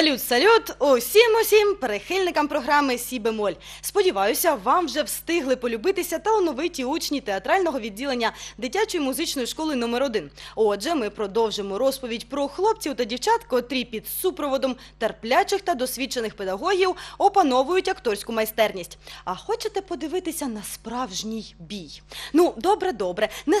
Салют, салют усім усім прихильникам програми Сі бемоль. Сподіваюся, вам вже встигли полюбитися талановиті учні театрального відділення дитячої музичної школи номер 1 Отже, ми продовжимо розповідь про хлопців та дівчат, котрі під супроводом терплячих та досвідчених педагогів опановують акторську майстерність. А хочете подивитися на справжній бій? Ну, добре, добре, не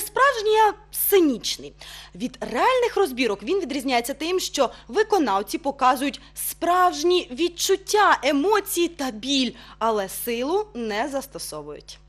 справжній, а сценічний. Від реальних розбірок він відрізняється тим, що виконавці показують справжні відчуття, емоції та біль, але силу не застосовують.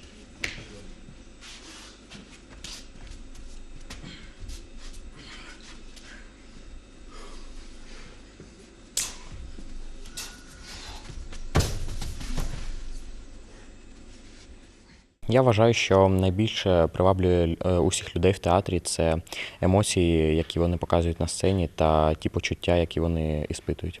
Я вважаю, що найбільше приваблює е, усіх людей в театрі це емоції, які вони показують на сцені, та ті почуття, які вони іспитують.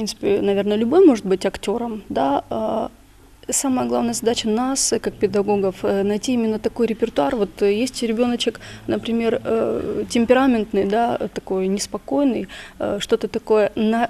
Принципе, наверное, любой может быть актером, да. а Самая главная задача нас, э, как педагогов, э, найти именно такой репертуар. Вот э, есть ребеночек, например, темпераментный, да, такой неспокойный, что-то такое на,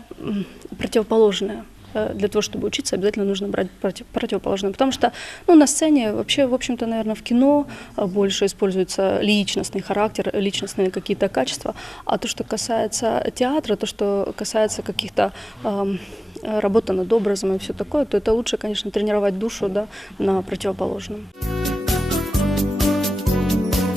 противоположное. Э, Для того, чтобы учиться, обязательно нужно брать против- противоположное. Потому что ну, на сцене, вообще, в общем-то, наверное, в кино а, больше используется личностный характер, личностные какие-то качества. А то, что касается театра, то, что касается каких-то э, работы над образом и все такое, то это лучше, конечно, тренировать душу да, на противоположном.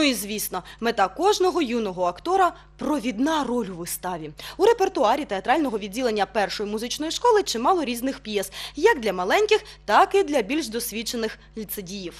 Ну і звісно, мета кожного юного актора провідна роль у виставі. У репертуарі театрального відділення першої музичної школи чимало різних п'єс, як для маленьких, так і для більш досвідчених ліцедіїв.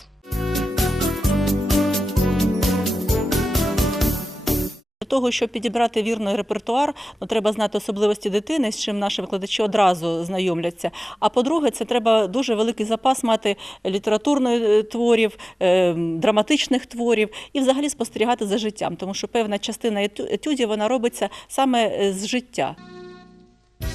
Того, щоб підібрати вірний репертуар, ну, треба знати особливості дитини, з чим наші викладачі одразу знайомляться. А по-друге, це треба дуже великий запас мати літературних е, творів, е, драматичних творів і взагалі спостерігати за життям, тому що певна частина етю- етюдів вона робиться саме е, з життя.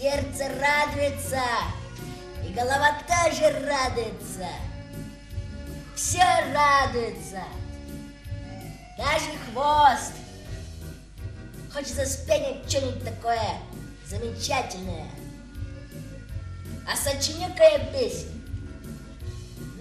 Сердце радуется, и голова тоже радуется. Все радуется, даже хвост. Хочется спеть что-нибудь такое замечательное. А сочиню-ка я песню.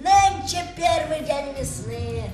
Нынче первый день весны,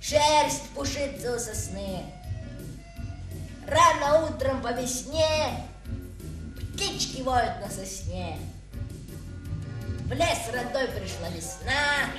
Шерсть пушится у сосны. Рано утром по весне Птички воют на сосне. В лес родной пришла весна,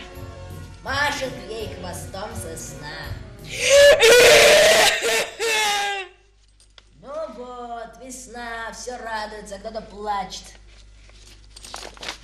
машет ей хвостом сосна. Ну вот, весна, все радуется, кто-то плачет.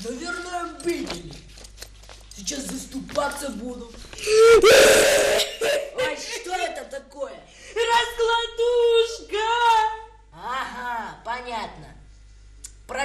Наверное, обидели. Сейчас заступаться буду.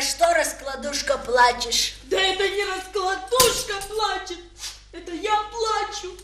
Что, раскладушка, плачешь? Да это не раскладушка плачет, это я плачу.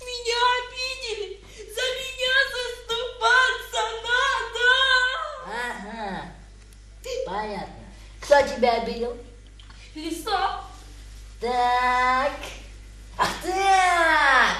Меня обидели, за меня заступаться надо. Ага, понятно. Кто тебя обидел? Лиса, Так. Ах так!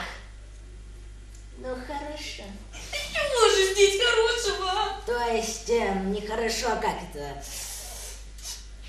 Ну хорошо. не можешь здесь хорошего. То есть, эм, нехорошо, а как это?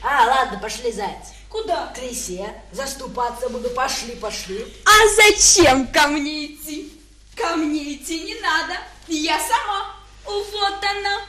А, ладно, пошли, заяц. Куда? К лисе, заступаться буду, пошли, пошли. А зачем ко мне идти? Ко мне идти не надо. Я сама. Вот она.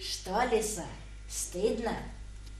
Что, лиса, стыдно?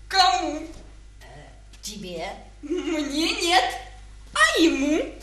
Кому? Тебе? Мне нет. А ему?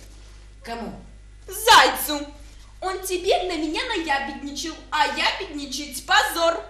Кому? Зайцу. Он теперь на меня наябедничал, а ябедничать позор.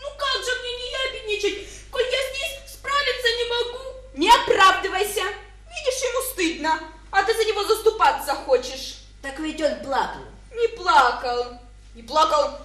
Ну как же мне не ябедничать, коль я здесь справиться не могу? Не оправдывайся. Видишь, ему стыдно, а ты за него заступаться хочешь. Так ведь он плакал. Не плакал. Не плакал.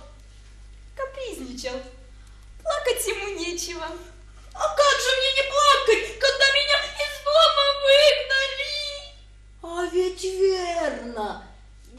Капризничал. Плакать ему нечего. А как же мне не плакать, когда меня из дома выгнали? А ведь верно.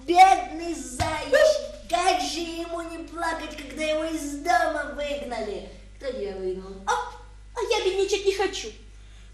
Бедный зайчик. Как же ему не плакать, когда его из дома выгнали? Кто тебя выгнал? А, а я бедничать не хочу.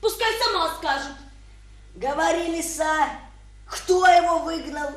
Пускай сама скажет. Говори, лиса, кто его выгнал?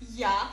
Я.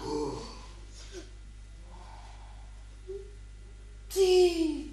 Ты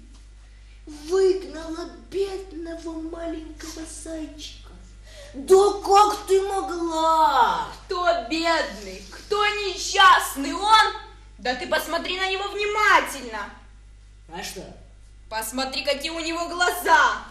выгнала бедного маленького зайчика. Да как ты могла? Кто бедный, кто несчастный, он? Да ты посмотри на него внимательно. А что, Посмотри, какие у него глаза.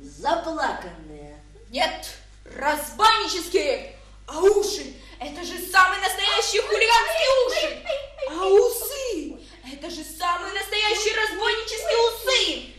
заплаканная? Нет, разбойнические. А уши, это же самые настоящие хулиганские уши. А усы, это же самые настоящие разбойнические усы.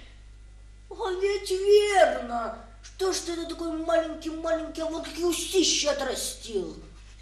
А ведь верно. Что ж ты это такой маленький-маленький, а вот какие усища отрастил?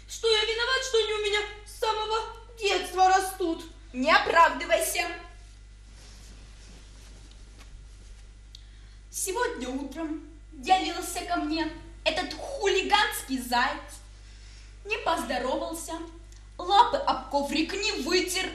Что я виноват, что они у меня с самого детства растут? Не оправдывайся. Сегодня утром явился ко мне этот хулиганский заяц. Не поздоровался, лапы об коврик не вытер,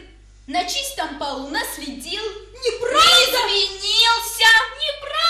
на чистом полу наследил. Неправда! Извинился! Неправда!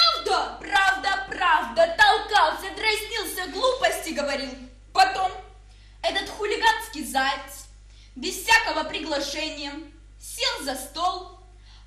Всякого приглашения сел за стол,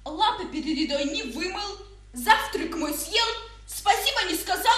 лапы перед едой не вымыл, завтрак мой съел, спасибо не сказал,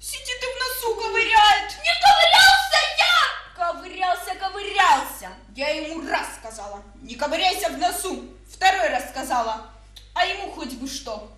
сидит и в носу ковыряет. Не ковырялся я! Ковырялся, ковырялся. Я ему раз сказала, не ковыряйся в носу. Второй раз сказала, а ему хоть бы что.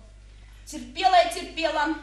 Терпела я, терпела,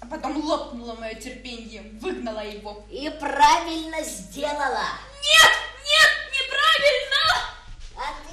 а потом лопнуло мое терпение, выгнала его. И правильно сделала. Нет, нет, неправильно! А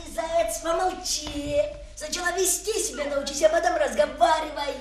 помолчи. Сначала вести себя научись, а потом разговаривай.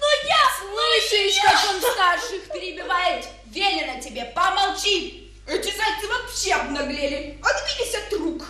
Но я слышишь, как он старших перебивает. Велено тебе, помолчи. Эти зайцы вообще обнаглели, отбились от рук.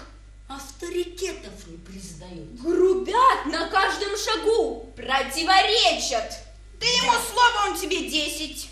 Авторитетов не признают. Грубят на каждом шагу, противоречат. Ты ему слово, он тебе десять.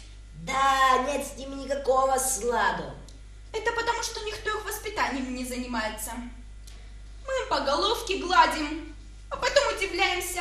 Да, нет с ними никакого сладу. Это потому, что никто их воспитанием не занимается. По головке гладим, а потом удивляемся,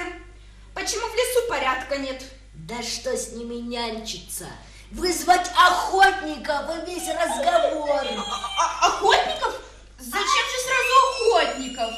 почему в лесу порядка нет. Да что с ними нянчиться? Вызвать охотников и весь разговор. А- охотников? Зачем же сразу охотников?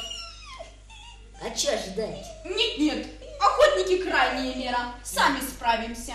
А чё ждать? Нет, нет, охотники крайняя мера, сами справимся.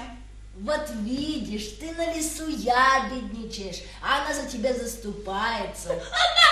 Вот видишь, ты на лесу ябедничаешь, а она за тебя заступается. Она,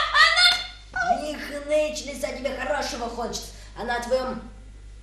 лиса тебе хорошего хочет. Она о твоем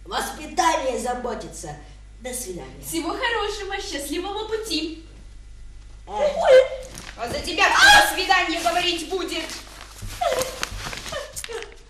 воспитании заботится. До свидания. Всего хорошего, счастливого пути. Эх, говорить будет.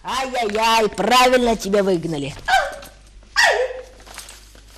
Ай-яй-яй, правильно тебя выгнали.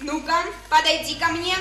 Ну-ка, подойди ко мне.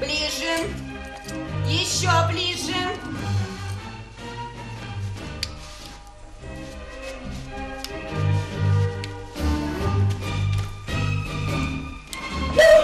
Ближе. Еще ближе.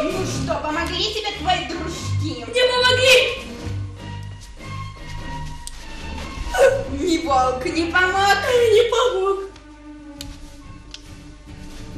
Ну что, помогли тебе твои дружки? Не помогли! Ни волк не помог. Не помог.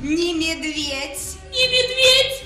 Ни медведь. Не медведь.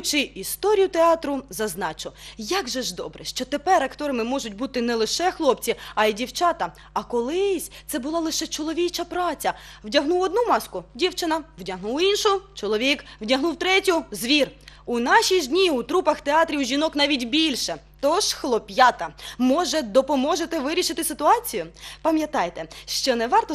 Згадуючи історію театру, зазначу, як же ж добре, що тепер акторами можуть бути не лише хлопці, а й дівчата. А колись це була лише чоловіча праця. Вдягнув одну маску дівчина, вдягнув іншу, чоловік, вдягнув третю звір. У наші ж дні у трупах театрів жінок навіть більше. Тож, хлоп'ята, може, допоможете вирішити ситуацію? Пам'ятайте, що не варто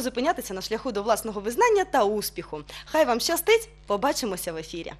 зупинятися на шляху до власного визнання та успіху. Хай вам щастить, побачимося в ефірі.